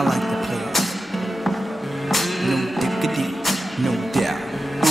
I like the players. No diggity, no doubt. Uh.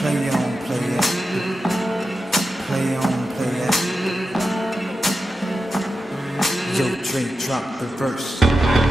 Play on, play it. Play on, play it. Yo, Dre drop the verse.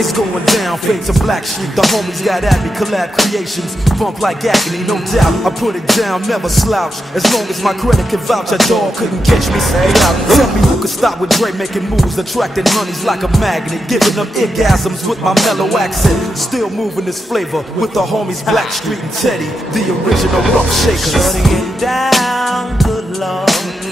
It's going down, fade to Blackstreet. The homies got at me, collab creations. Bump like agony, no doubt. I put it down, never slouch. As long as my credit can vouch, a dog couldn't catch me. Say. Tell me who could stop with Dre making moves, attracting honeys like a magnet, giving them orgasms with my mellow accent. Still moving this flavor with the homies Blackstreet and Teddy, the original rough shakers. Shutting it down, good lord.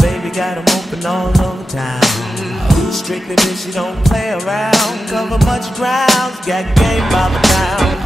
Baby got 'em open all over town. Strictly bitch, you don't play around. Cover much ground, got game by the a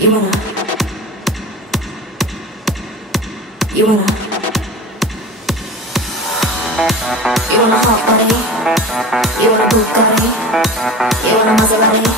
You wanna? You wanna? You wanna hot body You wanna Bugatti You wanna Maserati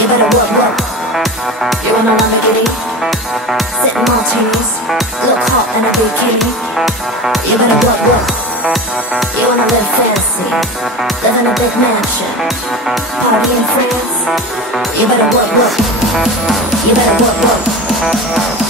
You better work, work You wanna Lamborghini Sitting martinis Look hot in a bikini You better work, work You wanna live fancy Live in a big mansion Party in France You better work, work you better work, work.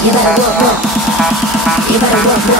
You better work, work. You better work, work.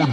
You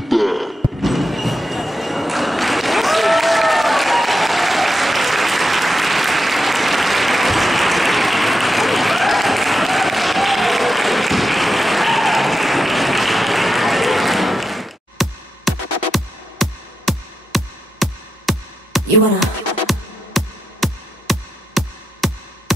wanna.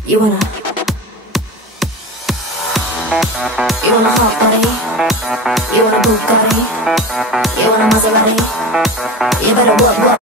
You wanna You wanna hot body You wanna Bugatti You wanna Maserati You better work, work